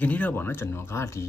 ဒီနေ့တော့ပေါ့နော်ကျွန်တော်ကဒီ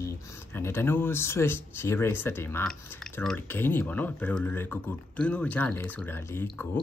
Nintendo Switch jailbreak set တွေမှာကျွန်တော်တို့ဒီ game တွေပေါ့နော်ဘယ်လိုလွယ်လွယ်ကူကူတွင်းလို့ရလဲဆိုတာလေးကို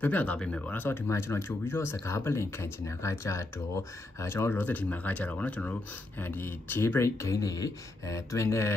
ပြပြသားပေးမယ်ပေါ့နော်ဆိုတော့ဒီမှာကျွန်တော်ကြိုပြီးတော့စကားပလင်ခံချင်တဲ့အခါကျတော့အဲကျွန်တော်တို့ Rosette ဒီမှာကကြတော့ပေါ့နော်ကျွန်တော်တို့အဲဒီ jailbreak game တွေအဲတွင်းတဲ့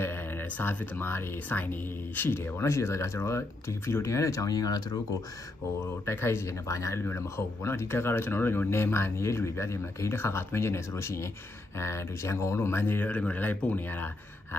service သမားတွေ sign တွေရှိတယ်ပေါ့နော်ရှိတယ်ဆိုတော့ကျွန်တော်ဒီ video တင်ရတဲ့အကြောင်းရင်းကတော့သူတို့ကိုဟိုတိုက်ခိုက်ခြင်းနဲ့ဘာညာအဲ့လိုမျိုးလည်းမဟုတ်ဘူးပေါ့နော်အဓိကကတော့ကျွန်တော်တို့မျိုးနေမှန်နေတဲ့လူတွေပြဒီမှာ game တစ်ခါခါတွင်းကျင်နေဆိုလို့ရှိရင်အဲဒီရန်ကုန်တို့မန်နေအဲ့လိုမျိုးလိုက်ပို့နေရတာ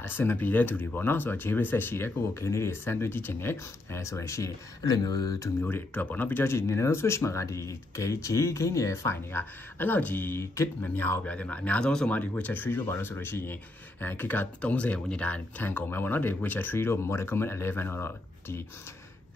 အဆင်မပြေတဲ့သူတွေပေါ့နော်ဆိုတော့ JB set ရှိတယ်ကိုကို game လေးတွေစမ်းသွင်းကြည့်ချင်တယ်အဲဆိုရင်ရှိတယ်အဲ့လိုမျိုးသူမျိုးတွေအတွက်ပေါ့နော်ပြီးတော့ကြည့် Nintendo Switch မှာကဒီ game J game ရဲ့ file တွေကအဲ့လောက်ကြီး git မများဘူးဗျာတဲ့မှာအများဆုံးဆိုမှဒီ Witcher 3လို့ပါလို့ဆိုလို့ရှိရင်အဲ gig က30ဝန်းကျင်တာထန်ကုန်ပဲပေါ့နော်ဒီ Witcher 3တို့ Mortal Kombat 11တော့ဒီ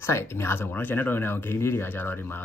site အများဆုံးပေါ့နော်ကျွန်တော်တို့တော့ game လေးတွေကကြတော့ဒီမှာ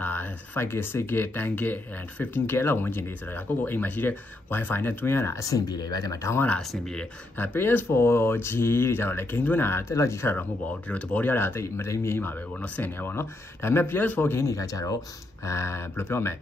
အာ 5GB 6GB 10GB and 15GB လောက်ဝန်းကျင်လေးဆိုတော့ကိုကိုအိမ်မှာရှိတဲ့ Wi-Fi နဲ့တွင်းရတာအဆင်ပြေတယ်ဗျာဒီမှာ down ရတာအဆင်ပြေတယ်အဲ PS4G တွေကြတော့လေ game တွင်းတာတက်လောက်ကြီးခက်တော့မဟုတ်ပါဘူးဒီလိုသဘောတရားတာတိတ်မတိမ်မြင်းပါပဲပေါ့နော်ဆင်နေပေါ့နော်ဒါပေမဲ့ PS4 game တွေကကြတော့အဲဘယ်လိုပြောမလဲ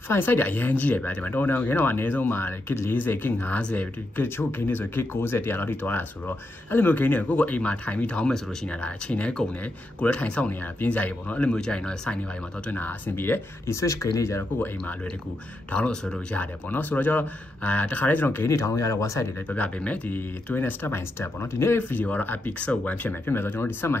file size တွေအရင်ကြီးတယ်ဗျာဒီမှာတော်တော်ခင်းတော့အနည်းဆုံးမှာ gig 40 gig 50 gig ချို့ game တွေဆို gig 90တရားလောက်ထိသွားတာဆိုတော့အဲ့လိုမျိုး game တွေကိုကိုကိုအိမ်မှာထိုင်ပြီး down မယ်ဆိုလို့ရှိနေတာအချိန်နဲ့ကုန်တယ်ကိုလည်းထိုင်ဆောင်နေရတာပြင်းစရာကြီးပေါ့နော်အဲ့လိုမျိုးကြာရင်တော့ sign နေပါရင်မှာတော့တွင်တာအဆင်ပြေတယ်ဒီ switch game တွေကြတော့ကိုကိုအိမ်မှာအလွယ်တကူ download ဆွဲလို့ရတယ်ပေါ့နော်ဆိုတော့ကျတော့အာတခါတည်းကျွန်တော် game တွေ download ရတဲ့ website တွေလည်းပြောပြပေးမယ်ဒီတွင်းနဲ့ step by step ပေါ့နော်ဒီနေ့ video ကတော့ epic so 1ဖြစ်မယ်ဖြစ်မယ်ဆိုတော့ကျွန်တော်ဒီဆက်မှာ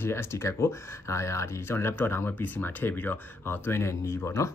ရှိတဲ့ SD card ကိုအာဒီကျွန်တော် laptop ဒါမှမဟုတ် PC မှာထည့်ပြီးတော့တွင်းနဲ့နီးပေါ့နော်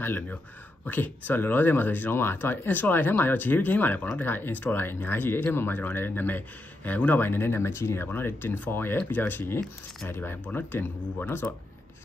အဲ့လိုမျိုး okay ဆိုတော့လောလောဆယ်မှာဆိုကျွန်တော်မှာ installer ထဲမှာရော JV game မှာလည်းပေါ့နော်တခါ installer အများကြီးရှိတယ်အဲ့ထဲမှာမှာကျွန်တော်လည်းနာမည်အဲခုနောက်ပိုင်းနည်းနည်းနာမည်ကြီးနေတယ်ပေါ့နော် tin 4ရဲ့ပြီးကြရှိရင်အဲဒီပိုင်းပေါ့နော် tin wu ပေါ့နော်ဆိုတော့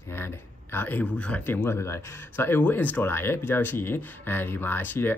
အဲဒီအာ a wu ဆိုတာ tin wu လို့ပြောတယ်ဆိုတော့ a wu installer ရဲ့ပြီးကြရှိရင်အဲဒီမှာရှိတဲ့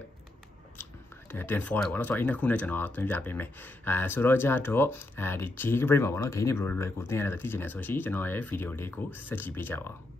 တင်4ရပေါ့နော်ဆိုတော့အဲ့နှစ်ခုနဲ့ကျွန်တော်သွင်းပြပေးမယ်အဲဆိုတော့ကြတော့အဲဒီ G break မှာပေါ့နော် game တွေဘယ်လိုလွယ်ကိုသင်ရတယ်သိချင်တယ်ဆိုရှင်ကျွန်တော်ရဲ့ဗီဒီယိုလေးကိုဆက်ကြည့်ပေးကြပါဦး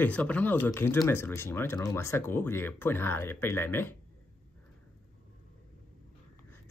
ကဲဆိုပထမဆုံး game သွင်းမယ်ဆိုလို့ရှိရင်ပေါ့နော်ကျွန်တော်တို့မှာဆက်ကိုဒီဖွင့်ထားရတယ်ပိတ်လိုက်မယ်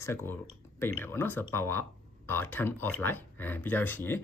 ဆက်ကိုပိတ်မယ်ပေါ့နော်ဆို power အာ turn off လိုက်အဲပြီးတော့ရှိရင်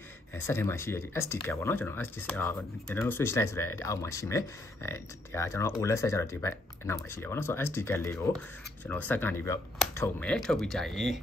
ဆက်ထဲမှာရှိတဲ့ဒီ SD card ပေါ့နော်ကျွန်တော် SD အာကျွန်တော် switch light ဆိုတဲ့အောက်မှာရှိမယ်အဲဒီဟာကျွန်တော် OLED ဆက်ကြတော့ဒီဘက်အနောက်မှာရှိတယ်ပေါ့နော်ဆိုတော့ SD card လေးကိုကျွန်တော်ဆက်ကနေပြီးတော့ထုတ်မယ်ထုတ်ပြီးကြရင်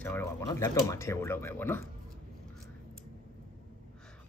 ကျွန်တော်တို့ပါပေါ့နော် laptop မှာထည့်ဖို့လုပ်မယ်ပေါ့နော်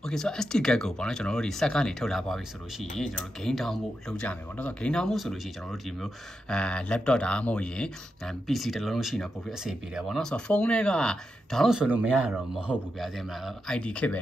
Okay ဆိုတော့ SD card ကိုပေါ့နော်ကျွန်တော်တို့ဒီ set ကနေထုတ်ထားပါပြီဆိုလို့ရှိရင်ကျွန်တော်တို့ gain down ဖို့လုပ်ကြမယ်ပေါ့နော်ဆိုတော့ gain down ဖို့ဆိုလို့ရှိရင်ကျွန်တော်တို့ဒီမျိုးအဲ laptop ဒါမှမဟုတ်ရင် PC တစ်လုံးလုံးရှိနေပို့ပြီးအဆင်ပြေတယ်ပေါ့နော်ဆိုတော့ဖုန်းတွေက download ဆွဲလို့မရတော့မဟုတ်ဘူးဗျာတဲ့မလား ID ခက်ပဲ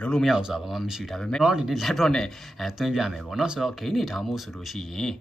လုံးလို့မရဘူးဆိုတာဘာမှမရှိဘူးဒါပေမဲ့ကျွန်တော်တို့ဒီနေ့ laptop နဲ့အဲသွင်းပြမယ်ပေါ့နော်ဆိုတော့ gain တွေ down ဖို့ဆိုလို့ရှိရင်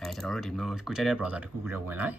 အဲကျွန်တော်တို့ဒီမျိုးကိုကြိုက်တဲ့ browser တစ်ခုခုနဲ့ဝင်လိုက်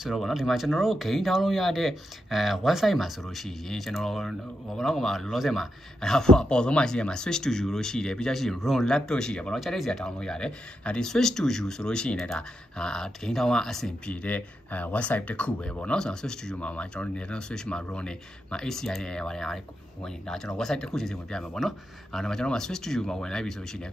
ဆိုတော့ဗောနော်ဒီမှာကျွန်တော်တို့ gain download ရတဲ့အဲ website မှာဆိုလို့ရှိရင်ကျွန်တော်ဗောနော်ဟိုမှာလောလောဆယ်မှာအဲဒါပေါ့အပေါ်ဆုံးမှာရှိရမှာ switch to you လို့ရှိတယ်ပြီးကြရှိရင် run laptop ရှိတယ်ဗောနော်ချက်လိုက်စရာ download ရတယ်အဲဒီ switch to you ဆိုလို့ရှိရင်လည်းဒါအာ gain down ကအဆင်ပြေတဲ့အဲ website တစ်ခုပဲဗောနော်ဆိုတော့ switch to you မှာမှာကျွန်တော်နေတဲ့ switch မှာ run နေမှာ ACI နဲ့ပါတယ်အား ဝင်ဒါကျွန်တော် website တစ်ခုချင်းစီဝင်ပြမယ်ပေါ့နော်အဲဒါမှကျွန်တော်မှာ Switch Studio မှာဝင်လိုက်ပြီဆိုလို့ရှိရင်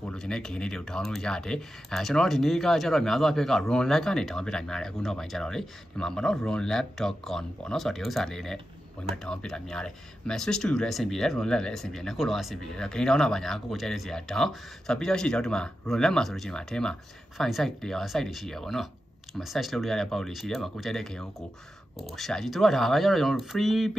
ကိုလိုချင်တဲ့ game လေးတွေကို download ရတယ်အဲကျွန်တော်ဒီနေ့ကကျတော့များသောအားဖြင့်က run lab ကနေ download ပြတိုင်းများတယ်အခုနောက်ပိုင်းကျတော့လေဒီမှာပေါ့နော် runlab.com ပေါ့နော်ဆိုတော့ဒီဥစ္စာလေးနဲ့ဝင်မဲ့ down ပြတာများတယ်။မ switch to လည်းအဆင်ပြေတယ် run lab လည်းအဆင်ပြေတယ်။နှစ်ခုလုံးအဆင်ပြေတယ်။ဂိမ်း down တာပါညာကိုကိုကြိုက်တဲ့စီက down ဆိုတော့ပြီးတော့ရှိတော့ဒီမှာ run lab မှာဆိုလို့ရှိရင်မှာအထဲမှာ file site တွေရော site တွေရှိရပါတော့။ မ search လုပ်လို့ရတဲ့ပေါ့လေးရှိတယ်။မှာကိုကြိုက်တဲ့ဂိမ်းကိုကိုဟိုရှာကြီးတို့ကဒါကကျတော့ကျွန်တော် free ပြ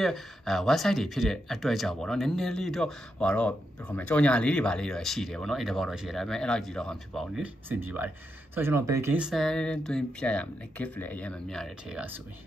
တဲ့အဲ website တွေဖြစ်တဲ့အတွက်ကြောင့်ပေါ့နော်နည်းနည်းလေးတော့ဟိုတော့ဘယ်ခေါ်မလဲကြော်ညာလေးတွေပါလေးတော့ရှိတယ်ပေါ့နော်အဲ့တဘောတော့ရှိတယ်ဒါပေမဲ့အဲ့လောက်ကြီးတော့ဟောဖြစ်ပါဘူးနိစင်ပြပါတယ်ဆိုတော့ကျွန်တော်ဘယ် game set တွင်းပြရမလဲ gift လည်းအရင်မမြတဲ့ထဲကဆိုရင်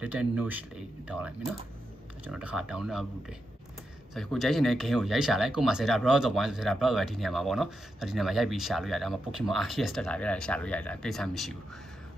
little note လေးတောင်းလိုက်မယ်နော်ကျွန်တော်တစ်ခါ down လုပ်ဘူးတယ်ဆိုတော့ ကိုကြိုက်ချင်တဲ့ game ကိုရိုက်ရှာလိုက်ကိုမှ Zeta browser 1 Zeta browser ဒီနေရာမှာပေါ့နော်ဒီနေရာမှာရိုက်ပြီးရှာလို့ရတယ်ဒါမှ Pokemon Arceus တက်လာပြရတယ်ရှာလို့ရတယ်ကိစ္စမရှိဘူး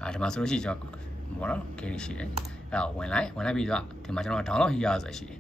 အာဒီမှာဆိုလို့ရှိရင်ကျွန်တော်ပေါ့နော် game ရှိတယ်အဲ့တော့ဝင်လိုက်ဝင်လိုက်ပြီးတော့ဒီမှာကျွန်တော် download here ဆိုရှိတယ်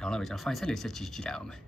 download ပြီးကျွန်တော် file set လေးဆက်ကြည့်ကြည့်လိုက်အောင်မယ်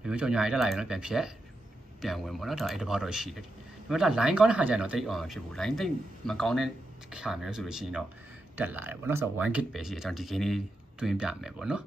ဒီလိုကြောင်ညာရတက်လာရင်တော့ပြန်ဖြတ်ပြန်ဝင်ပေါ့နော်ဒါအဲ့တဘောတော့ရှိတယ်ဒီမှာဒါ line ကောင်းတဲ့ခါကျရင်တော့တိတ်အောင်ဖြစ်ဘူး line တိတ်မကောင်းတဲ့ခါမျိုးဆိုလို့ရှိရင်တော့ တက်လာတယ်ပေါ့နော်ဆိုတော့1 gig ပဲရှိတယ်ကျွန်တော်ဒီ game လေးတွင်းပြမယ်ပေါ့နော်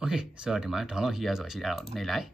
okay ဆိုတော့ဒီမှာ download here ဆိုတာရှိတယ်အဲ့တော့နှိပ်လိုက်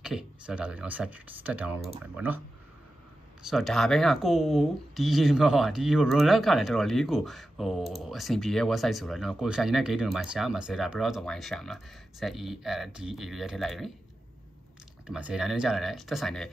okay ဆိုတော့ဒါဆိုကျွန်တော် set step down လုပ်မယ်ပေါ့နော်ဆိုတော့ဒါပဲကကိုဒီဟောဒီ roll ကလည်းတော်တော်လေးကိုဟိုအဆင်ပြေတဲ့ website ဆိုတော့ကျွန်တော်ကိုရှာနေတဲ့ gate တွေမှာရှာမှာ set up browser ဝိုင်းရှာမလား set e d area ထည့်လိုက်ပြီ ဒီမှာ set နဲ့ကြာလာတယ်သက်ဆိုင်တဲ့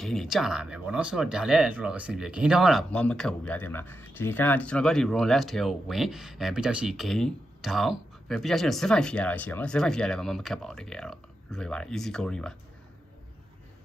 gain တွေကြာလာမယ်ပေါ့နော်ဆိုတော့ဒါလည်းတော်တော်အဆင်ပြေ gain တောင်းရတာဘာမှမခက်ဘူးဗျာတင်မလားဒီကကျွန်တော်ပြောဒီ roll left ထဲကိုဝင်အဲပြီးတော့ရှိ gain down ပြီးတော့ရှိ zip file ဖြီးရတာရှိရမှာ zip file ဖြီးရတယ်ဘာမှမခက်ပါဘူးတကယ်တော့လွယ်ပါတယ် easy coding ပါ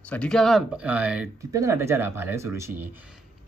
ဆိုတော့ဒီကကအဲဒီပြဿနာတက်ကြတာဗာလဲဆိုလို့ရှိရင်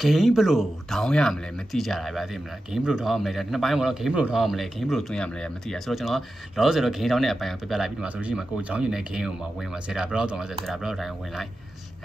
game ဘယ်လို down ရမလဲမသိကြတာဗျာသိမလား game ဘယ်လို down ရမလဲဒါနှစ်ပိုင်းပေါ့နော် game ဘယ်လို down ရမလဲ game ဘယ်လိုသွင်းရမလဲမသိရဆိုတော့ကျွန်တော်လောလောဆယ်တော့ game down တဲ့အပိုင်းကိုပြပြလိုက်ပြီးဒီမှာဆိုလို့ရှိရင်ကိုကြောင်းရင်တဲ့ game ကိုမှဝင်မှာ zeta block တော့ဆို zeta block တိုင်းဝင်လိုက်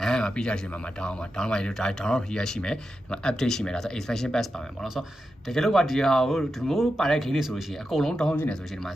အဲမှာပြီးကြရှင်မှာမှာ down မှာ down မှာဒီ download ရရှိမယ်ဒီမှာ update ရှိမယ်ဒါဆို expansion pass ပါမယ်ပေါ့နော်ဆိုတော့တကယ်လို့ကဒီဟာကိုဒီလိုပါတဲ့ game တွေဆိုလို့ရှိရင်အကုန်လုံး down ဖြစ်နေဆိုရှင်ဒီမှာ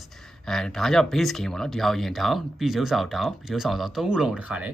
အဲဒါကြောင့် base game ပေါ့နော်ဒီဟာကိုရင် down ပြီးရုပ်ဆောင် down ပြီးရုပ်ဆောင်ဆိုသုံးခုလုံးကိုတစ်ခါလေ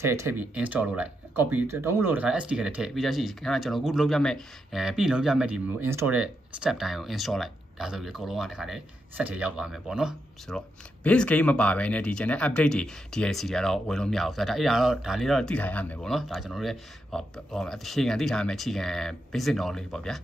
ထည့်ထည့်ပြီး install လုပ်လိုက် copy တုံးလို့တခါ SD ကလည်းထည့်ပြီးကြရှိခဏကျွန်တော်ခုလုပ်ပြမဲ့အဲပြီးလုပ်ပြမဲ့ဒီမျိုး install တဲ့ step တိုင်းကို install လိုက်ဒါဆိုပြီးအကုန်လုံးကတခါလေ set ထဲရောက်သွားမယ်ပေါ့နော်ဆိုတော့ base game မပါဘဲနဲ့ဒီ channel update တွေ DLC တွေကတော့ဝင်လို့မရဘူးဆိုတော့ဒါအဲ့ဒါတော့ဒါလေးတော့သိထားရမယ်ပေါ့နော်ဒါကျွန်တော်တို့ရဲ့ဟောဟောအခြေခံသိထားရမယ်အခြေခံ basic knowledge ပေါ့ဗျာ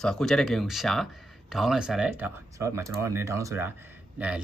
ဆိုတော့ကိုကြက်တဲ့ game ကိုရှာ download ဆက်လိုက်ဒါဆိုတော့ကျွန်တော်ကနည်း download ဆိုတာ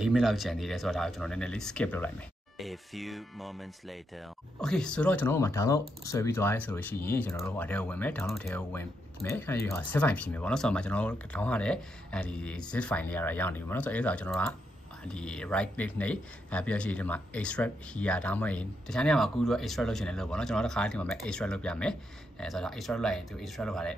၄မိနစ်လောက်ကျန်သေးတယ်ဆိုတော့ဒါကိုကျွန်တော်နည်းနည်းလေး skip လုပ်လိုက်မယ် A few moments later. Okay ဆိုတော့ကျွန်တော်တို့မှာ download ဆွဲပြီးသွားရဲဆိုလို့ရှိရင်ကျွန်တော်တို့ဟိုအထဲကိုဝင်မယ် download ထဲကိုဝင်မယ်ခဏယူဟာ zip file ဖြစ်မယ်ပေါ့နော်ဆိုတော့မှကျွန်တော်တို့ download ရတဲ့အဲဒီ zip file လေးကတော့ရောက်နေပြီပေါ့နော်ဆိုတော့အဲဒါကျွန်တော်တို့ကဒီ right click နဲ့အဲပြီးတော့ရှိဒီမှာ extract here ဒါမှမဟုတ်တခြားနေရာမှာကူးတော့ extract လုပ်ချင်တယ်လို့ပေါ့နော်ကျွန်တော်တို့တစ်ခါဒီမှာပဲ extract လုပ်ပြမယ်အဲဆိုတော့ extract လိုက်ရင်သူ extract လုပ်ရတဲ့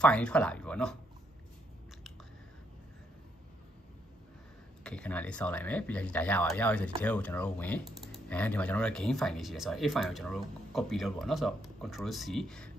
file လေးထွက်လာပြီပေါ့နော် okay ခဏလေးစောက်လိုက်မယ်ပြီးတော့ဒါရပါပြီရပါပြီဆိုဒီထဲကိုကျွန်တော်တို့ဝင်အဲဒီမှာကျွန်တော်တို့ game file လေးရှိတယ်ဆိုတော့ A file ကိုကျွန်တော်တို့ copy လုပ်ပေါ့နော်ဆိုတော့ control C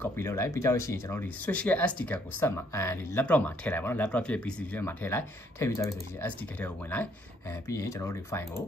copy လုပ်လိုက်ပြီးတော့ရှိရင်ကျွန်တော်တို့ဒီ switch ရဲ့ SD card ကိုဆက်မှာအဲဒီ laptop မှာထည့်လိုက်ပေါ့နော် laptop ဖြစ် PC ဖြစ်မှာထည့်လိုက်ထည့်ပြီးသွားပြီဆိုရင် SD card ထဲကိုဝင်လိုက်အဲပြီးရင်ကျွန်တော်တို့ဒီ file ကို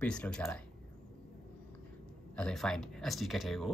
paste လုပ်ချလိုက်အဲဒါ file SD card ထဲကို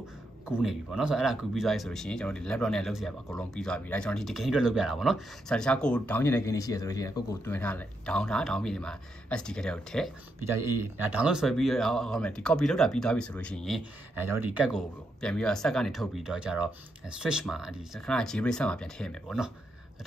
ကူးနေပြီပေါ့နော်ဆိုတော့အဲ့ဒါကူးပြီးသွားပြီဆိုလို့ရှိရင်ကျွန်တော်ဒီ laptop နဲ့လုပ်စီရပါအကုန်လုံးပြီးသွားပြီဒါကျွန်တော်ဒီ game အတွက်လုပ်ပြတာပေါ့နော်ဆိုတော့တခြားကို down ညင်တဲ့ game တွေရှိရဆိုလို့ရှိရင်ကိုကိုတွင်ထားလိုက် down ထား down ပြီးဒီမှာ SD ကတဲ့ကိုထည့်ပြီးကြအေးဒါ download ဆွဲပြီးတော့ဟောမယ်ဒီ copy လုပ်တာပြီးသွားပြီဆိုလို့ရှိရင်အဲကျွန်တော်ဒီ cat ကိုပြန်ပြီးတော့ဆက်ကနေထုတ်ပြီးတော့ကြတော့ switch မှာဒီခဏ jailbreak ဆက်မှာပြန်ထည့်မယ်ပေါ့နော်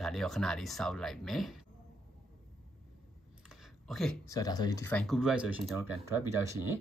ဒါလေးရောခဏလေးစောက်လိုက်မယ် Okay ဆိုတော့ဒါဆိုရင် define copyright ဆိုလို့ရှိရင်ကျွန်တော်ပြန် drag ပြီးတော့ရှိရင်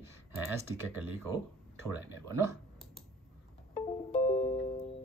SD card ကလေးကိုထုတ်လိုက်မယ်ပေါ့နော်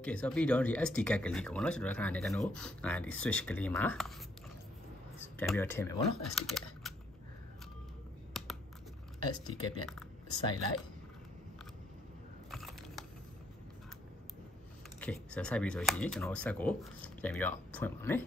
ကဲဆိုပြီးတော့ဒီ SD card ကလေးကိုပေါ့နော်ကျွန်တော်ခဏနဲ့တန်းတို့အဲဒီ switch ကလေးမှာပြန်ပြီးတော့ထည့်မယ်ပေါ့နော် SD card SD card ပြန်စိုက်လိုက် Okay ဆိုစိုက်ပြီးဆိုရှင်ကျွန်တော်ဆက်ကိုပြန်ပြီးတော့ဖွင့်ပါမယ်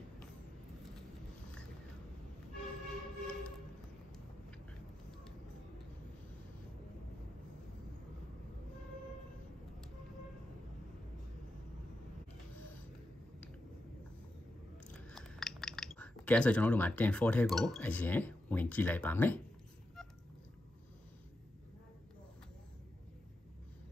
ကဲဆိုကျွန်တော်တို့မှာတင်4ထဲကိုအရင်ဝင်ကြည့်လိုက်ပါမယ်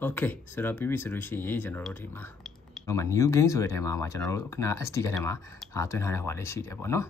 โอเคဆိုတော့ပြီးပြီဆိုလို့ရှိရင်ကျွန်တော်တို့ဒီမှာဟိုမှာ new game ဆိုတဲ့ထဲမှာကျွန်တော်တို့ခဏ SD ကထဲမှာအာတွင်းထားတဲ့ဟိုလေးရှိတယ်ပေါ့နော်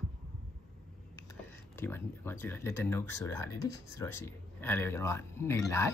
ဒီမှာဟိုကြည့်လိုက် little note ဆိုတဲ့ဟာလေးဒီဆိုတော့ရှိတယ်အဲ့လေးကိုကျွန်တော်ကနှိပ်လိုက်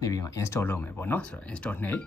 နှိပ်ပြီးမှ install လုပ်မယ်ပေါ့နော်ဆိုတော့ install နှိပ်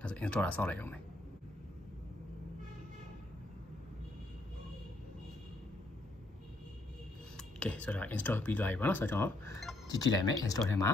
ဒါဆို install တာဆောက်လိုက်ရုံပဲ ကဲဆိုတော့ install ပြီးသွားပြီပေါ့နော်ဆိုတော့ကျွန်တော်ကြည့်ကြည့်လိုက်မယ် install ထဲမှာ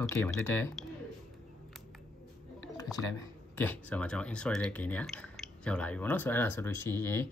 okay မလက်တဲ့ကြည့်လိုက်မယ်ကဲဆိုတော့ကျွန်တော် install ရဲ့ game တွေကရောက်လာပြီပေါ့နော်ဆိုတော့အဲ့ဒါဆိုလို့ရှိရင်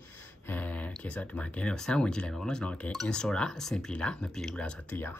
အဲကဲဆိုတော့ဒီမှာ game တွေကိုဆန်းဝင်ကြည့်လိုက်မှာပေါ့နော်ကျွန်တော် game install တာအဆင်ပြေလားမပြေဘူးလားဆိုတော့သိရအောင်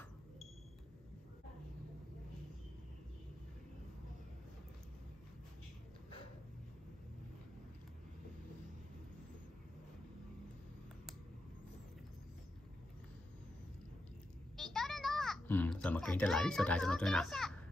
อืมဆိုတော့ဂိမ်းတက်လာပြီဆိုတော့ဒါကျွန်တော်တွင်းတာ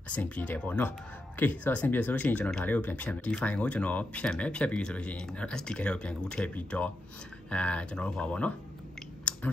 အဆင်ပြေတယ်ပေါ့နော်โอเคဆိုတော့အဆင်ပြေဆိုလို့ရှိရင်ကျွန်တော်ဒါလေးကိုပြန်ဖြတ်မယ်ဒီ file ကိုကျွန်တော်ဖြတ်မယ်ဖြတ်ပြီးဆိုလို့ရှိရင် SD ကလေးကိုပြန်ကူးထည့်ပြီးတော့အဲကျွန်တော်တို့ဟောပါတော့နောက်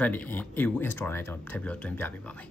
ထပ်ဒီ AU installer နဲ့ကျွန်တော်ထည့်ပြီးတော့တွင်းပြပေးပါမယ်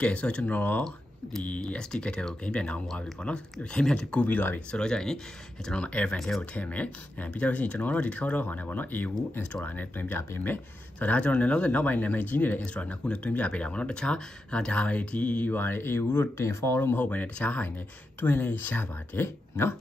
ကဲဆိုတော့ကျွန်တော် ဒီ SD card တွေကို game ပြန်နောင်းသွားပြီပေါ့နော် game ပြန်ကူးပြီးသွားပြီဆိုတော့ကြရင်ကျွန်တော်တို့မှာ Airvan ထဲကိုထည့်မယ်အဲပြီးတော့ရှိရင်ကျွန်တော်တို့ဒီတစ်ခေါက်တော့ဟောနေပေါ့နော် AU installer နဲ့တွင်းပြပေးမယ်ဆိုတော့ဒါကျွန်တော်လည်းလောက်နောက်ပိုင်းနာမည်ကြီးနေတဲ့ installer နှစ်ခုနဲ့တွင်းပြပေးတာပေါ့နော်တခြားဒါတွေဒီဟို AU တို့တင် follow မဟုတ်ဘဲနဲ့တခြားဟိုင်နဲ့တွင်းလဲရပါတယ်နော်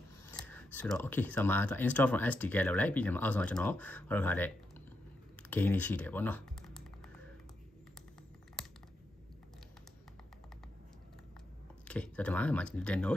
ဆိုတော့ okay ဆိုတော့ install from SD card လောက်လိုက်ပြီးတော့အောက်ဆုံးကျွန်တော်ဟောလုပ်ထားတဲ့ gain လေးရှိတယ်ပေါ့နော် okay ဆိုတော့ဒီမှာဒီမှာ Nintendo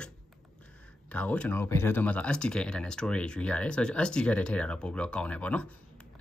ဒါကိုကျွန်တော်တို့ဘယ်ထဲသွင်းမှာဆို SD card internet storage ရွေးရတယ်ဆိုတော့ SD card တွေထည့်တာတော့ပို့ပြီးတော့ကောင်းတယ်ပေါ့နော်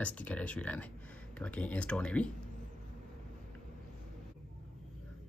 SD card တွေရွေးလိုက်မယ်ဒီမှာ game install နေပြီ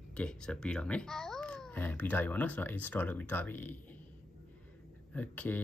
okay ဆိုပြီးတော့မယ်အဲပြီးတော့ပြီပေါ့နော်ဆိုတော့ install လုပ်ပြီးတော့ပြီ okay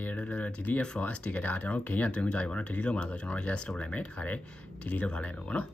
delete from SD card ဒါကျွန်တော်တို့ game ရသွင်းပြီးတော့ပြီပေါ့နော် delete လုပ်မှာဆိုတော့ကျွန်တော်တို့ yes လုပ်လိုက်မယ်တခါတည်း delete လုပ်ထားလိုက်မယ်ပေါ့နော်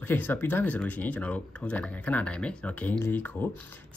okay ဆိုတော့ပြီးသားပြီဆိုလို့ရှိရင်ကျွန်တော်တို့ထုံးစံတိုင်းခဏတိုင်းပဲကျွန်တော် game လေးကို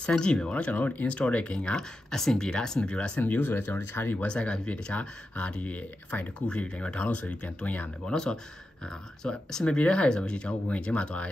စမ်းကြည့်မယ်ပေါ့နော်ကျွန်တော်တို့ install တဲ့ game ကအဆင်ပြေလားအဆင်မပြေလားအဆင်မပြေဘူးဆိုတော့ကျွန်တော်တို့တခြားဒီ website ကဖြစ်ဖြစ်တခြားအာဒီ file တစ်ခုဖြစ်ဖြစ်ကျွန်တော် download ဆိုပြီးပြန်သွင်းရမယ်ပေါ့နော်ဆိုတော့အာဆိုတော့အဆင်မပြေတဲ့ဟာတွေဆိုလို့ရှိရင်ကျွန်တော်ဝင်ချင်းမှာသွား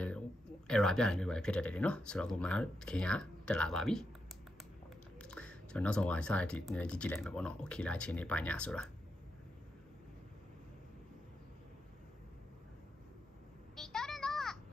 error ပြနေမျိုးပဲဖြစ်တတ်တယ်လေနော်ဆိုတော့အခုမှ game ကတက်လာပါပြီကျွန်တော်နောက်ဆုံးကစရည်ကြည့်ကြည့်လိုက်မယ်ပေါ့နော် okay လားချင်းနေပါညာဆိုတာ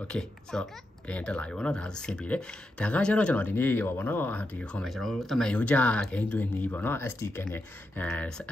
okay ဆိုတော့ပြန်တက်လာပြီပေါ့နော်ဒါဆင်ပြေတယ်ဒါကကျတော့ကျွန်တော်ဒီနေ့ဟောပေါ့နော်ဒီခေါ်မယ်ကျွန်တော်တို့တမန်ရိုးကြဂိမ်းသွင်းနီးပေါ့နော် SD card နဲ့အဲ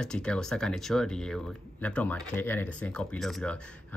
SD card ကိုစက်ကနေချော့ဒီဟို laptop မှာထည့်အဲ့နဲ့တစ်စင် copy လုပ်ပြီးတော့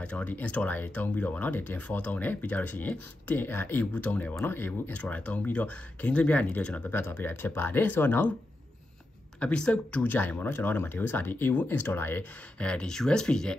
ကျွန်တော်ဒီ installer တွေတုံးပြီးတော့ပေါ့နော်ဒီတင်4တုံးတယ်ပြီးကြလို့ရှိရင်တင် AU တုံးတယ်ပေါ့နော် AU installer တုံးပြီးတော့ game သွင်းပြနေတော့ကျွန်တော်ပြပြသွားပေးတာဖြစ်ပါတယ်ဆိုတော့နောက် episode 2ကြရင်ပေါ့နော်ကျွန်တော်တို့ဒီမှာဒီဥစ္စာဒီ A1 installer ရဲ့အဲဒီ USB ရဲ့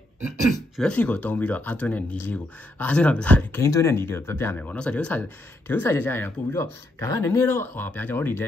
USB ကိုတုံးပြီးတော့အားသွင်းတဲ့နီးလေးကိုအားသွင်းတော့ပြစားတယ် gain သွင်းတဲ့နီးလေးကိုပြပြမယ်ပေါ့နော်ဆိုတော့ဒီဥစ္စာဒီဥစ္စာကြကြရင်ပို့ပြီးတော့ဒါကနည်းနည်းတော့ဟောဗျာကျွန်တော်တို့ဒီ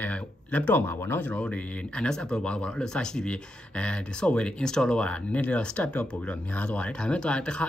laptop မှာပေါ့နော်ကျွန်တော်တို့ဒီ NS Apple ဘာလို့ပေါ့နော်အဲ့လိုစရှိပြီးအဲဒီ software တွေ install လုပ်ရတာနည်းနည်းတော့ step တော့ပို့ပြီးတော့များသွားတယ်ဒါပေမဲ့တခါ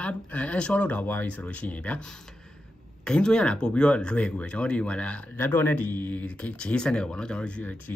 install လုပ်တာပွားပြီဆိုလို့ရှိရင်ဗျာ game သွင်းရတာပို့ပြီးတော့လွယ်ကူပဲကျွန်တော်ဒီမှာ laptop နဲ့ဒီ J7 နဲ့ပေါ့နော်ကျွန်တော်တို့ဒီ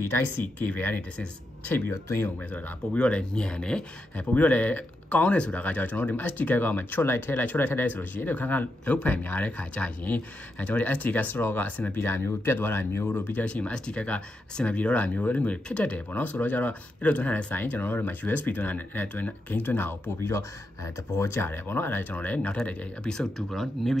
USB Type C cable ကနေတစ်ဆင့်ချိတ်ပြီးတော့သွင်းရုံပဲဆိုတော့ပို့ပြီးတော့လည်းမြန်တယ်အဲပို့ပြီးတော့လည်းကောင်းတယ်ဆိုတာကကြောင့်ကျွန်တော်တို့ဒီ SD card ကမှချွတ်လိုက်ထဲလိုက်ချွတ်လိုက်ထဲလိုက်ဆိုလို့ရှိရင်ဒီခန်းကလုတ်ဖန်များတဲ့ခါကြရင်အဲကျွန်တော်ဒီ SD card slot ကအဆင်မပြေတာမျိုးပြတ်သွားတာမျိုးတို့ပြီးကြရှိမှ SD card ကအဆင်မပြေတော့တာမျိုးအဲ့လိုမျိုးဖြစ်တတ်တယ်ပေါ့နော်ဆိုတော့ကြတော့အဲ့လိုသွင်းထားတဲ့ဆိုင်ကျွန်တော်တို့ဒီမှာ USB သွင်းတာနဲ့အဲသွင်း game သွင်းတာကိုပို့ပြီးတော့အဲသဘောကျတယ်ပေါ့နော်အဲ့ဒါကျွန်တော်လည်းနောက်ထပ်တဲ့ episode 2ပေါ့နော် maybe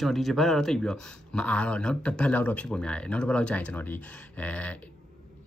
ကျွန်တော်ဒီတစ်ပတ်တော့တိတ်ပြီးတော့မအားတော့နောက်တစ်ပတ်လောက်တော့ဖြစ်ပုံများတယ်နောက်တစ်ပတ်လောက်ကြာရင်ကျွန်တော်ဒီအဲ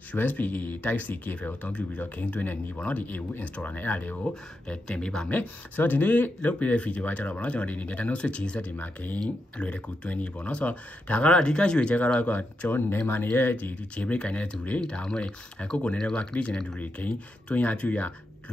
USB Type C cable ကိုအသုံးပြုပြီးတော့ game သွင်းတဲ့နည်းပေါ့နော်ဒီ AU installer နဲ့အဲ့ဒါလေးကိုလည်းတင်ပေးပါမယ်ဆိုတော့ဒီနေ့လုပ်ပေးတဲ့ဗီဒီယိုကကြတော့ပေါ့နော်ကျွန်တော်ဒီ Nintendo Switch G7 တွေမှာ game အလွယ်တကူသွင်းနည်းပေါ့နော်ဆိုတော့ဒါကတော့အဓိကရွေချက်ကတော့ကျွန်တော်နေမာနေတဲ့ဒီ Jailbreak ကင်တဲ့သူတွေဒါမှမဟုတ်ကိုကိုနေနေပါကလစ်ချင်တဲ့သူတွေ game သွင်းရပြရ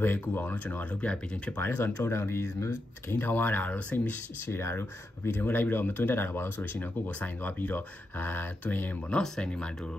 လွယ်ကူအောင်လို့ကျွန်တော်လုပ်ပြပေးခြင်းဖြစ်ပါတယ်ဆိုတော့တော်တော်ဒီမျိုးဂိမ်းထောင်းရတာတို့စိတ်မရှိတာတို့ဗီဒီယိုလိုက်ပြီးတော့မသွင်းတတ်တာတော့ဘာလို့ဆိုလို့ရှိရင်တော့ကိုကိုစိုင်သွားပြီးတော့အာသွင်းပေါ့နော်စိုင်နေမှာတို့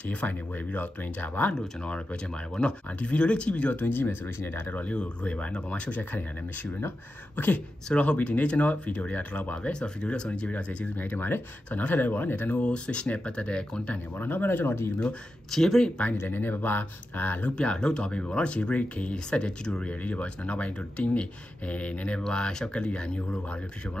J file တွေဝယ်ပြီးတော့တွင်းကြပါလို့ကျွန်တော်ကတော့ပြောချင်ပါတယ်ပေါ့နော်ဒီဗီဒီယိုလေးကြည့်ပြီးတော့တွင်းကြည့်မယ်ဆိုလို့ရှိရင်ဒါတော်တော်လေးကိုလွယ်ပါတယ်နော်ဘာမှရှုပ်ချက်ခတ်နေတာလည်းမရှိဘူးနော်โอเคဆိုတော့ဟုတ်ပြီဒီနေ့ကျွန်တော်ဗီဒီယိုလေးကဒီလောက်ပါပဲဆိုတော့ဗီဒီယိုလေးဆုံးကြည့်ပြီးတော့ကျေးဇူးများတင်ပါတယ်ဆိုတော့နောက်ထပ်လည်းပေါ့နော် Nintendo Switch နဲ့ပတ်သက်တဲ့ content တွေပေါ့နော်နောက်ပိုင်းတော့ကျွန်တော်ဒီလိုမျိုး jailbreak ဘိုင်းတွေလည်းနည်းနည်းပါးပါးအာလုတ်ပြလုတ်သွားပေးမယ်ပေါ့နော် jailbreak ခေဆက်တဲ့ tutorial လေးတွေပေါ့ကျွန်တော်နောက်ပိုင်းတို့ team တွေအဲနည်းနည်းပါးပါး shortcut လေးတာမျိုးလို့ပါလို့ဖြစ်ဖြစ်ပေါ့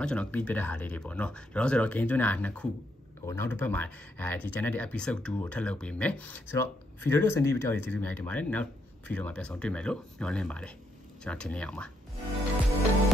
နော်ကျွန်တော် clip ပြတဲ့ဟာလေးတွေပေါ့နော်လောလောဆယ်တော့ game သွင်းတာနှစ်ခု ဟိုနောက်တစ်ပတ်မှာအဲဒီ channel တဲ့ episode 2ကိုထပ်လုပ်ပေးမယ်ဆိုတော့ဗီဒီယိုလေးစနေပြီးတော့ကျေးဇူးများတင်ပါတယ်နောက်ဗီဒီယိုမှာပြန်ဆောင်တွေ့မယ်လို့ညွှန်လင့်ပါတယ်ကျွန်တော်ထင်လင်းအောင်ပါ